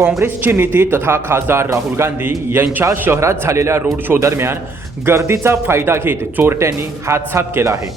काँग्रेसचे नेते तथा खासदार राहुल गांधी यांच्या शहरात झालेल्या रोड शो दरम्यान गर्दीचा फायदा घेत चोरट्यांनी हातसाप केला आहे.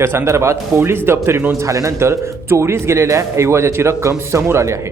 या संदर्भात पोलीस दप्तरी नोंद झाल्यानंतर चोरीस गेलेल्या ऐवजाची रक्कम समोर आली आहे.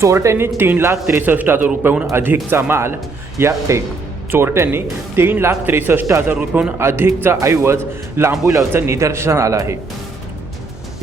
चोरट्यांनी तीन लाख त्रेसष्ट हजार रुपयाहून अधिकचा माल या एक. चोरट्यांनी तीन लाख त्रेसष्ट हजार रुपयाहून अधिकचा ऐवज लांबविल्याचं निदर्शन आलं आहे.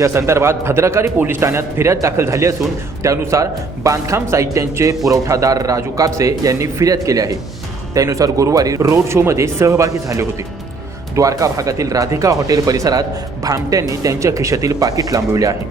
या संदर्भात भद्रकाली पोलीस ठाण्यात फिर्याद दाखल झाली असून त्यानुसार बांधकाम साहित्यांचे पुरवठादार राजू कापसे यांनी फिर्याद केली आहे. त्यानुसार गुरुवारी रोड शोमध्ये सहभागी झाले होते. द्वारका भागातील राधिका हॉटेल परिसरात भामट्यांनी त्यांच्या खिशातील पाकिट लांबविले आहे.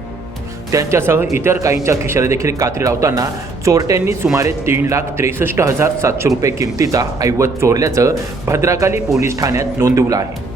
त्यांच्यासह इतर काहींच्या खिशाला देखील कात्री लावताना चोरट्यांनी सुमारे तीन लाख त्रेसष्ट हजार सातशे रुपये किमतीचा ऐवज चोरल्याचं भद्राकाली पोलीस ठाण्यात नोंदवलं आहे.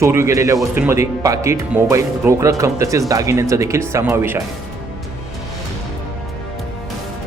चोरी गेलेल्या वस्तूंमध्ये पाकिट मोबाईल रोख रक्कम तसेच दागिन्यांचा देखील समावेश आहे.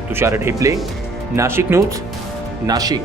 तुषार ढेपले नाशिक न्यूज नाशिक.